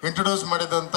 ಇಂಟ್ರೊಡ್ಯೂಸ್ ಮಾಡಿದಂಥ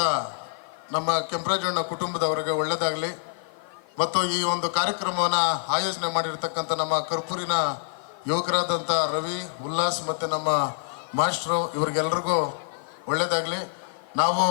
ನಮ್ಮ ಕೆಂಪರಾಜಣ್ಣ ಕುಟುಂಬದವರಿಗೆ ಒಳ್ಳೆಯದಾಗಲಿ ಮತ್ತು ಈ ಒಂದು ಕಾರ್ಯಕ್ರಮವನ್ನು ಆಯೋಜನೆ ಮಾಡಿರ್ತಕ್ಕಂಥ ನಮ್ಮ ಕರ್ಪೂರಿನ ಯುವಕರಾದಂಥ ರವಿ ಉಲ್ಲಾಸ್ ಮತ್ತು ನಮ್ಮ ಮಾಸ್ಟ್ರು ಇವ್ರಿಗೆಲ್ರಿಗೂ ಒಳ್ಳೆಯದಾಗಲಿ. ನಾವು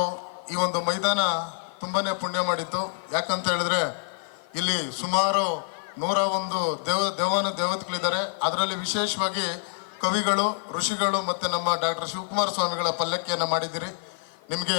ಈ ಒಂದು ಮೈದಾನ ತುಂಬಾನೇ ಪುಣ್ಯ ಮಾಡಿತ್ತು. ಯಾಕಂತ ಹೇಳಿದ್ರೆ, ಇಲ್ಲಿ ಸುಮಾರು ನೂರ ಒಂದು ದೇವ, ದೇವಾನು ದೇವತೆಗಳಿದ್ದಾರೆ. ಅದರಲ್ಲಿ ವಿಶೇಷವಾಗಿ ಕವಿಗಳು, ಋಷಿಗಳು ಮತ್ತು ನಮ್ಮ ಡಾಕ್ಟರ್ ಶಿವಕುಮಾರ ಸ್ವಾಮಿಗಳ ಪಲ್ಲಕ್ಕಿಯನ್ನು ಮಾಡಿದ್ದೀರಿ. ನಿಮಗೆ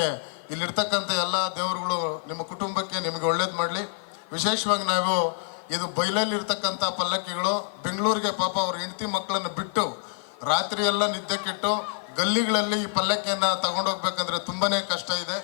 ಇಲ್ಲಿರ್ತಕ್ಕಂಥ ಎಲ್ಲ ದೇವರುಗಳು ನಿಮ್ಮ ಕುಟುಂಬಕ್ಕೆ ನಿಮಗೆ ಒಳ್ಳೇದು ಮಾಡಲಿ. ವಿಶೇಷವಾಗಿ ನಾವು ಇದು ಬಯಲಲ್ಲಿರ್ತಕ್ಕಂಥ ಪಲ್ಲಕ್ಕಿಗಳು, ಬೆಂಗಳೂರಿಗೆ ಪಾಪ ಅವ್ರ ಹೆಂಡತಿ ಮಕ್ಕಳನ್ನು ಬಿಟ್ಟು ರಾತ್ರಿ ಎಲ್ಲ ನಿದ್ದೆ ಕೆಟ್ಟು ಗಲ್ಲಿಗಳಲ್ಲಿ ಈ ಪಲ್ಲಕ್ಕಿಯನ್ನು ತಗೊಂಡೋಗ್ಬೇಕಂದ್ರೆ ತುಂಬಾನೇ ಕಷ್ಟ ಇದೆ.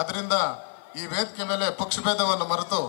ಅದರಿಂದ ಈ ವೇದಿಕೆ ಮೇಲೆ ಪಕ್ಷಭೇದವನ್ನು ಮರೆತು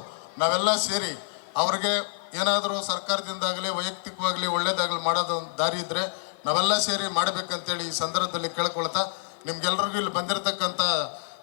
ನಾವೆಲ್ಲ ಸೇರಿ ಅವ್ರಿಗೆ ಏನಾದರೂ ಸರ್ಕಾರದಿಂದಾಗಲಿ, ವೈಯಕ್ತಿಕವಾಗಲಿ ಒಳ್ಳೇದಾಗಲಿ ಮಾಡೋದು ದಾರಿ ಇದ್ರೆ ನಾವೆಲ್ಲ ಸೇರಿ ಮಾಡಬೇಕಂತೇಳಿ ಈ ಸಂದರ್ಭದಲ್ಲಿ ಕೇಳ್ಕೊಳ್ತಾ ನಿಮ್ಗೆಲ್ರಿಗೂ ಇಲ್ಲಿ ಬಂದಿರತಕ್ಕಂಥ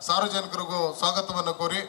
ಸಾರ್ವಜನಿಕರಿಗೂ ಸ್ವಾಗತವನ್ನು ಕೋರಿ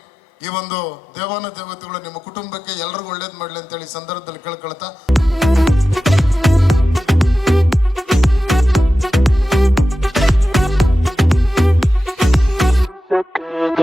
ಈ ಒಂದು ದೇವಾನು ದೇವತೆಗಳು ನಿಮ್ಮ ಕುಟುಂಬಕ್ಕೆ ಎಲ್ರಿಗೂ ಒಳ್ಳೇದು ಮಾಡಲಿ ಅಂತೇಳಿ ಸಂದರ್ಭದಲ್ಲಿ ಕೇಳ್ಕೊಳ್ತಾ.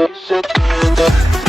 Music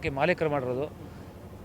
ಪಲ್ಲಕ್ಕಿ ಮಾಲೀಕರು ಮಾಡಿರೋದು.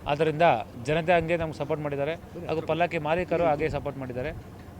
ಆದ್ದರಿಂದ ಜನತೆ ಹಂಗೆ ನಮ್ಗೆ ಸಪೋರ್ಟ್ ಮಾಡಿದ್ದಾರೆ. ಹಾಗೂ ಪಲ್ಲಕ್ಕಿ ಮಾಲೀಕರು ಹಾಗೆ ಸಪೋರ್ಟ್ ಮಾಡಿದ್ದಾರೆ.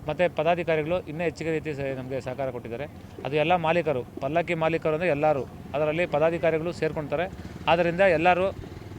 ಮತ್ತು ಪದಾಧಿಕಾರಿಗಳು ಇನ್ನೂ ಹೆಚ್ಚಿಗೆ ರೀತಿ ನಮಗೆ ಸಹಕಾರ ಕೊಟ್ಟಿದ್ದಾರೆ. ಅದು ಎಲ್ಲ ಮಾಲೀಕರು, ಪಲ್ಲಕ್ಕಿ ಮಾಲೀಕರು ಅಂದರೆ ಎಲ್ಲರೂ. ಅದರಲ್ಲಿ ಪದಾಧಿಕಾರಿಗಳು ಸೇರ್ಕೊಳ್ತಾರೆ ಆದ್ದರಿಂದ ಎಲ್ಲರೂ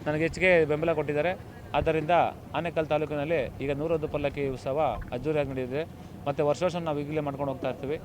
ನನಗೆ ಹೆಚ್ಚಿಗೆ ಬೆಂಬಲ ಕೊಟ್ಟಿದ್ದಾರೆ. ಆದ್ದರಿಂದ ಆನೇಕಲ್ ತಾಲೂಕಿನಲ್ಲಿ ಈಗ ನೂರೊಂದು ಪಲ್ಲಕ್ಕಿ ಉತ್ಸವ ಅದ್ದೂರಿಯಾಗಿ ನಡೆದಿದೆ. ಮತ್ತು ವರ್ಷ ವರ್ಷ ನಾವು ಈಗಲೇ ಮಾಡ್ಕೊಂಡು ಹೋಗ್ತಾ ಇರ್ತೀವಿ.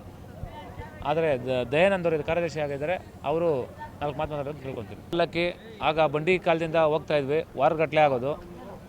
ಆದರೆ ದ- ದಯಾನಂದ್ ಅವರು ಇದು ಕಾರ್ಯದರ್ಶಿ ಆಗಿದ್ದಾರೆ. ಅವರು ನಾಲ್ಕು ಮಾತು ಮಾತಾಡೋದು ತಿಳ್ಕೊತೀನಿ. ಪಲ್ಲಕ್ಕಿ ಆಗ ಬಂಡಿ ಕಾಲದಿಂದ ಹೋಗ್ತಾ ಇದ್ವಿ. ವಾರಗಟ್ಟಲೆ ಆಗೋದು.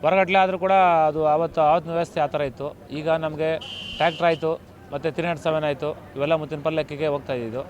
ವಾರಗಟ್ಟಲೆ ಆದರೂ ಕೂಡ ಅದು ಆವತ್ತು ಆವತ್ತಿನ ವ್ಯವಸ್ಥೆ ಆ ಥರ ಇತ್ತು. ಈಗ ನಮಗೆ ಟ್ರ್ಯಾಕ್ಟ್ರ್ ಆಯಿತು, ಮತ್ತು ತ್ರೀ ಹಂಡ್ರೆಡ್ ಸೆವೆನ್ ಆಯಿತು. ಇವೆಲ್ಲ ಮುತ್ತಿನ ಪಲ್ಲಕ್ಕಿಗೆ ಹೋಗ್ತಾ ಇದ್ದಿದ್ದು.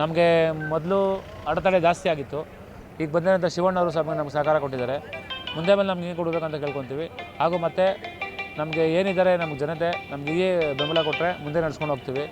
ನಮಗೆ ಮೊದಲು ಅಡೆತಡೆ ಜಾಸ್ತಿ ಆಗಿತ್ತು. ಈಗ ಬಂದಿರೋಂಥ ಶಿವಣ್ಣವರು ಸಹ ನಮ್ಗೆ ಸಹಕಾರ ಕೊಟ್ಟಿದ್ದಾರೆ. ಮುಂದೆ ಮೇಲೆ ನಮ್ಗೆ ಏನು ಕೊಡಬೇಕಂತ ಕೇಳ್ಕೊತೀವಿ. ಹಾಗೂ ಮತ್ತು ನಮಗೆ ಏನಿದ್ದಾರೆ ನಮ್ಮ ಜನತೆ, ನಮ್ಗೆ ಈ ಬೆಂಬಲ ಕೊಟ್ಟರೆ ಮುಂದೆ ನಡ್ಸ್ಕೊಂಡು ಹೋಗ್ತೀವಿ.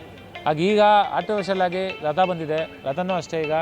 ಹಾಗೆ ಈಗ ಆರ್ಟಿಫಿಷಿಯಲ್ ಆಗಿ ರಥ ಬಂದಿದೆ. ರಥನೂ ಅಷ್ಟೇ ಈಗ.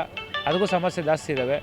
ಅದಕ್ಕೂ ಸಮಸ್ಯೆ ಜಾಸ್ತಿ ಇದ್ದಾವೆ.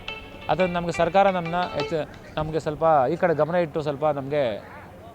ಅದನ್ನು ನಮಗೆ ಸರ್ಕಾರ ನಮ್ಮನ್ನ ಹೆಚ್ಚು, ನಮಗೆ ಸ್ವಲ್ಪ ಈ ಕಡೆ ಗಮನ ಇಟ್ಟು ಸ್ವಲ್ಪ ನಮಗೆ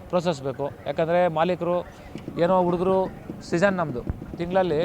ಪ್ರೋತ್ಸಾಹಿಸಬೇಕು. ಯಾಕಂದರೆ ಮಾಲೀಕರು, ಏನೋ ಹುಡುಗರು ಸೀಸನ್ ನಮ್ಮದು ತಿಂಗಳಲ್ಲಿ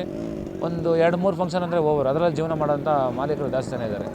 ಒಂದು ಎರಡು, ಮೂರು ಫಂಕ್ಷನ್ ಅಂದರೆ ಓವರ್ ಅದರಲ್ಲಿ ಜೀವನ ಮಾಡೋಂಥ ಮಾಲೀಕರು ಜಾಸ್ತಿ ಜನ ಇದ್ದಾರೆ.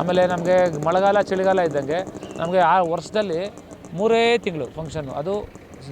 ಆಮೇಲೆ ನಮಗೆ ಮಳೆಗಾಲ, ಚಳಿಗಾಲ ಇದ್ದಂಗೆ ನಮಗೆ ಆ ವರ್ಷದಲ್ಲಿ ಮೂರೇ ತಿಂಗಳು ಫಂಕ್ಷನ್ನು ಅದು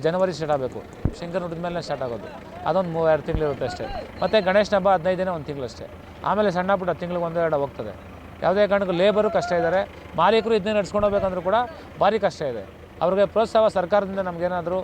ಜನವರಿ ಸ್ಟಾರ್ಟ್ ಆಗಬೇಕು. ಶಂಕರ ಹುಟ್ಟಿದ ಮೇಲೆ ಸ್ಟಾರ್ಟ್ ಆಗೋದು. ಅದೊಂದು ಮೂವ ಎರಡು ತಿಂಗಳು ಇರುತ್ತೆ ಅಷ್ಟೇ. ಮತ್ತು ಗಣೇಶ ಹಬ್ಬ ಹದಿನೈದು ದಿನ ಒಂದು ತಿಂಗಳು ಅಷ್ಟೇ ಆಮೇಲೆ ಸಣ್ಣ ಪುಟ್ಟ ತಿಂಗಳಿಗೆ ಒಂದು ಎರಡು ಹೋಗ್ತದೆ. ಯಾವುದೇ ಕಾರಣಕ್ಕೂ ಲೇಬರು ಕಷ್ಟ ಇದ್ದಾರೆ. ಮಾಲೀಕರು ಇದನ್ನೇ ನಡೆಸ್ಕೊಂಡು ಹೋಗ್ಬೇಕಂದ್ರೂ ಕೂಡ ಭಾರಿ ಕಷ್ಟ ಇದೆ. ಅವ್ರಿಗೆ ಪ್ರೋತ್ಸಾಹ ಸರ್ಕಾರದಿಂದ ನಮಗೇನಾದರೂ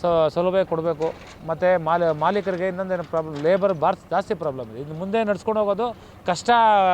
ಸೊ, ಸೌಲಭ್ಯ ಕೊಡಬೇಕು. ಮತ್ತು ಮಾಲಿ, ಮಾಲೀಕರಿಗೆ ಇನ್ನೊಂದೇನು ಪ್ರಾಬ್ಲಮ್ ಲೇಬರ್ ಬಾರ್ ಜಾಸ್ತಿ ಪ್ರಾಬ್ಲಮ್ ಇದೆ. ಇದು ಮುಂದೆ ನಡ್ಸ್ಕೊಂಡು ಹೋಗೋದು ಕಷ್ಟ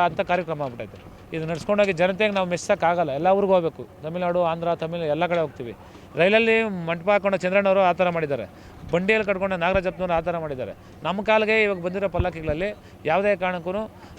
ಅಂತ ಕಾರ್ಯಕ್ರಮ ಆಗ್ಬಿಟ್ಟೈತೆ ಇದು ನಡ್ಸ್ಕೊಂಡೋಗಿ ಜನತೆಗೆ ನಾವು ಮೆಸ್ಸೋಕ್ಕಾಗಲ್ಲ ಎಲ್ಲ ಊರಿಗೂ ಹೋಗಬೇಕು. ತಮಿಳ್ನಾಡು, ಆಂಧ್ರ, ತಮಿಳು ಎಲ್ಲ ಕಡೆ ಹೋಗ್ತೀವಿ. ರೈಲಲ್ಲಿ ಮಂಟಪ ಹಾಕೊಂಡು ಚಂದ್ರಣ್ಣವರು ಆ ಥರ ಮಾಡಿದ್ದಾರೆ. ಬಂಡಿಯಲ್ಲಿ ಕಟ್ಕೊಂಡು ನಾಗರಾಜಪ್ಪನವರು ಆ ಥರ ಮಾಡಿದ್ದಾರೆ. ನಮ್ಮ ಕಾಲಿಗೆ ಇವಾಗ ಬಂದಿರೋ ಪಲ್ಲಕ್ಕಿಗಳಲ್ಲಿ ಯಾವುದೇ ಕಾರಣಕ್ಕೂ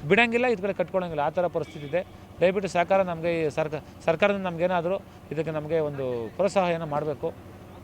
ಬಿಡೋಂಗಿಲ್ಲ ಇದು ಕಡೆ ಕಟ್ಕೊಳಂಗಿಲ್ಲ. ಆ ಥರ ಪರಿಸ್ಥಿತಿ ಇದೆ. ದಯವಿಟ್ಟು ಸರ್ಕಾರ ನಮಗೆ ಈ ಸರ್ಕ, ಸರ್ಕಾರದಿಂದ ನಮಗೇನಾದರೂ ಇದಕ್ಕೆ ನಮಗೆ ಒಂದು ಪ್ರೋತ್ಸಾಹ ಏನೋ ಮಾಡಬೇಕು.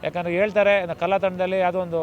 ಯಾಕಂದರೆ ಹೇಳ್ತಾರೆ ಕಲಾ ತಂಡದಲ್ಲಿ ಯಾವುದೋ ಒಂದು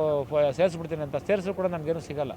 ಸೇರಿಸ್ಬಿಡ್ತೀನಿ ಅಂತ ಸೇರಿಸಿದ್ರು ಕೂಡ ನಮಗೇನು ಸಿಗಲ್ಲ.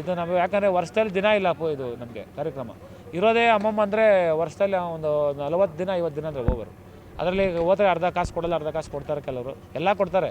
ಇದು ನಮಗೆ ಯಾಕಂದರೆ ವರ್ಷದಲ್ಲಿ ದಿನ ಇಲ್ಲ ಅಪ್ಪು ಇದು ನಮಗೆ ಕಾರ್ಯಕ್ರಮ. ಇರೋದೇ ಅಮ್ಮಮ್ಮ ಅಂದರೆ ವರ್ಷದಲ್ಲಿ ಒಂದು ನಲವತ್ತು ದಿನ, ಐವತ್ತು ದಿನ ಅಂದರೆ ಹೋಗೋರು ಅದರಲ್ಲಿ ಹೋದ್ರೆ ಅರ್ಧ ಕಾಸು ಕೊಡಲ್ಲ, ಅರ್ಧ ಕಾಸು ಕೊಡ್ತಾರೆ ಕೆಲವರು. ಎಲ್ಲ ಕೊಡ್ತಾರೆ.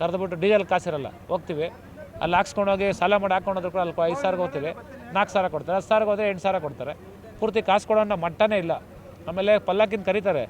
ಕರೆದುಬಿಟ್ಟು ಡೀಸೆಲ್ ಕಾಸಿರಲ್ಲ, ಹೋಗ್ತೀವಿ. ಅಲ್ಲಿ ಹಾಕ್ಸ್ಕೊಂಡೋಗಿ ಸಾಲ ಮಾಡಿ ಹಾಕ್ಕೊಂಡೋದ್ರು ಕೂಡ ಅಲ್ಲಿ ಐದು ಸಾವಿರ ಹೋಗ್ತೀವಿ. ನಾಲ್ಕು ಸಾವಿರ ಕೊಡ್ತಾರೆ, ಹತ್ತು ಸಾವಿರ ಹೋದರೆ ಎಂಟು ಸಾವಿರ ಕೊಡ್ತಾರೆ. ಪೂರ್ತಿ ಕಾಸು ಕೊಡೋ ಮಟ್ಟನೇ ಇಲ್ಲ. ಆಮೇಲೆ ಪಲ್ಲಕ್ಕಿನ ಕರೀತಾರೆ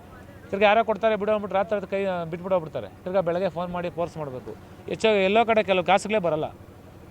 ತಿರ್ಗಿ ಯಾರೋ ಕೊಡ್ತಾರೆ ಬಿಡೋ ಅಂದ್ಬಿಟ್ಟು ರಾತ್ರಿ ಕೈ ಬಿಟ್ಬಿಟ್ಟು ಹೋಗ್ಬಿಡ್ತಾರೆ ತಿರ್ಗಿ ಬೆಳಗ್ಗೆ ಫೋನ್ ಮಾಡಿ ಫೋರ್ಸ್ ಮಾಡಬೇಕು. ಹೆಚ್ಚಾಗಿ ಎಲ್ಲೋ ಕಡೆ ಕೆಲವು ಕಾಸುಗಳೇ ಬರಲ್ಲ.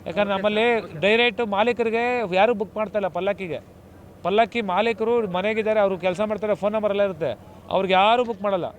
ಯಾಕಂದ್ರೆ ನಮ್ಮಲ್ಲಿ ಡೈರೆಕ್ಟು ಮಾಲೀಕರಿಗೆ ಯಾರೂ ಬುಕ್ ಮಾಡ್ತಾ ಇಲ್ಲ ಪಲ್ಲಕ್ಕಿಗೆ. ಪಲ್ಲಕ್ಕಿ ಮಾಲೀಕರು ಮನೆಗಿದ್ದಾರೆ ಅವರು ಕೆಲಸ ಮಾಡ್ತಾರೆ ಫೋನ್ ನಂಬರ್ ಎಲ್ಲ ಇರುತ್ತೆ. ಅವ್ರಿಗೆ ಯಾರೂ ಬುಕ್ ಮಾಡಲ್ಲ.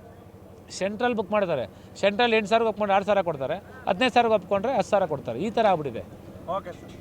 ಸೆಂಟ್ರಲ್ ಬುಕ್ ಮಾಡಿದ್ದಾರೆ ಸೆಂಟ್ರಲ್ ಎಂಟು ಸಾವಿರ ಒಪ್ಕೊಂಡು ಆರು ಸಾವಿರ ಕೊಡ್ತಾರೆ. ಹದಿನೈದು ಸಾವಿರ ಒಪ್ಕೊಂಡ್ರೆ ಹತ್ತು ಸಾವಿರ ಕೊಡ್ತಾರೆ. ಈ ಥರ ಆಗ್ಬಿಟ್ಟಿದೆ.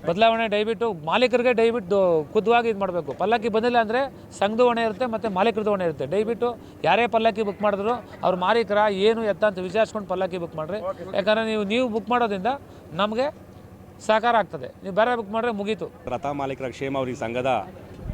ಬದಲಾವಣೆ ದಯವಿಟ್ಟು ಮಾಲೀಕರಿಗೆ ದಯವಿಟ್ಟು ಖುದ್ವಾಗಿ ಇದು ಮಾಡಬೇಕು. ಪಲ್ಲಕ್ಕಿ ಬಂದಿಲ್ಲ ಅಂದರೆ ಸಂಘದ ಹೊಣೆ ಇರುತ್ತೆ ಮತ್ತು ಮಾಲೀಕರದ್ದು ಹೊಣೆ ಇರುತ್ತೆ. ದಯವಿಟ್ಟು ಯಾರೇ ಪಲ್ಲಕ್ಕಿ ಬುಕ್ ಮಾಡಿದ್ರು ಅವ್ರ ಮಾಲೀಕರ ಏನು ಎತ್ತ ಅಂತ ವಿಚಾರಿಸ್ಕೊಂಡು ಪಲ್ಲಕ್ಕಿ ಬುಕ್ ಮಾಡಿರಿ. ಯಾಕಂದರೆ ನೀವು ನೀವು ಬುಕ್ ಮಾಡೋದ್ರಿಂದ ನಮಗೆ ಸಹಕಾರ ಆಗ್ತದೆ. ನೀವು ಬೇರೆ ಬುಕ್ ಮಾಡಿದ್ರೆ ಮುಗೀತು. ರಥ ಮಾಲೀಕರ ಕ್ಷೇಮ ಅವ್ರಿಗೆ ಸಂಘದ.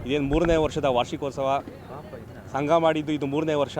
ಇದೇನು ಮೂರನೇ ವರ್ಷದ ವಾರ್ಷಿಕೋತ್ಸವ? ಸಂಘ ಮಾಡಿದ್ದು ಇದು ಮೂರನೇ ವರ್ಷ.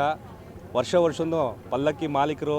ವರ್ಷ ವರ್ಷವೂ ಪಲ್ಲಕ್ಕಿ ಮಾಲೀಕರು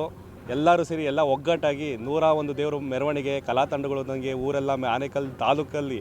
ಎಲ್ಲರೂ ಸೇರಿ ಎಲ್ಲ ಒಗ್ಗಟ್ಟಾಗಿ ನೂರ ಒಂದು ದೇವರು ಮೆರವಣಿಗೆ, ಕಲಾ ನನಗೆ ಊರೆಲ್ಲ ಆನೆಕಲ್ ತಾಲೂಕಲ್ಲಿ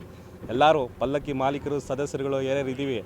ಎಲ್ಲರೂ ಪಲ್ಲಕ್ಕಿ ಮಾಲೀಕರು, ಸದಸ್ಯರುಗಳು ಯಾರ್ಯಾರು ಇದ್ದೀವಿ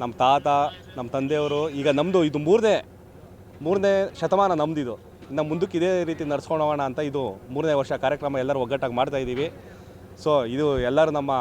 ನಮ್ಮ ತಾತ ನಮ್ಮ ತಂದೆಯವರು, ಈಗ ನಮ್ಮದು ಇದು ಮೂರನೇ ಮೂರನೇ ಶತಮಾನ ನಮ್ಮದಿದು ಇನ್ನು ಮುಂದಕ್ಕೆ ಇದೇ ರೀತಿ ನಡ್ಸ್ಕೊಂಡು ಹೋಗೋಣ ಅಂತ ಇದು ಮೂರನೇ ವರ್ಷ ಕಾರ್ಯಕ್ರಮ ಎಲ್ಲರೂ ಒಗ್ಗಟ್ಟಾಗಿ ಮಾಡ್ತಾ ಇದ್ದೀವಿ ಸೊ ಇದು ಎಲ್ಲರೂ ನಮ್ಮ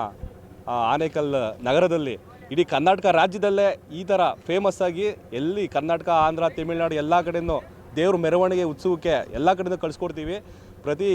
ಆನೇಕಲ್ ನಗರದಲ್ಲಿ, ಇಡೀ ಕರ್ನಾಟಕ ರಾಜ್ಯದಲ್ಲೇ ಈ ಥರ ಫೇಮಸ್ ಆಗಿ ಎಲ್ಲಿ ಕರ್ನಾಟಕ, ಆಂಧ್ರ, ತಮಿಳುನಾಡು ಎಲ್ಲ ಕಡೆಯೂ ದೇವ್ರ ಮೆರವಣಿಗೆ ಉತ್ಸವಕ್ಕೆ ಎಲ್ಲ ಕಡೆಯಿಂದ ಕಳಿಸ್ಕೊಡ್ತೀವಿ. ಪ್ರತಿ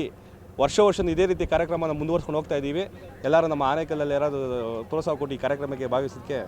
ವರ್ಷ ವರ್ಷ ಇದೇ ರೀತಿ ಕಾರ್ಯಕ್ರಮನ ಮುಂದುವರ್ಸ್ಕೊಂಡು ಹೋಗ್ತಾ ಇದ್ದೀವಿ. ಎಲ್ಲರೂ ನಮ್ಮ ಆನೇಕಲ್ಲಲ್ಲಿ ಯಾರಾದರೂ ಪ್ರೋತ್ಸಾಹ ಕೊಟ್ಟು ಈ ಕಾರ್ಯಕ್ರಮಕ್ಕೆ ಭಾಗವಹಿಸೋದಕ್ಕೆ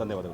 ಧನ್ಯವಾದಗಳು.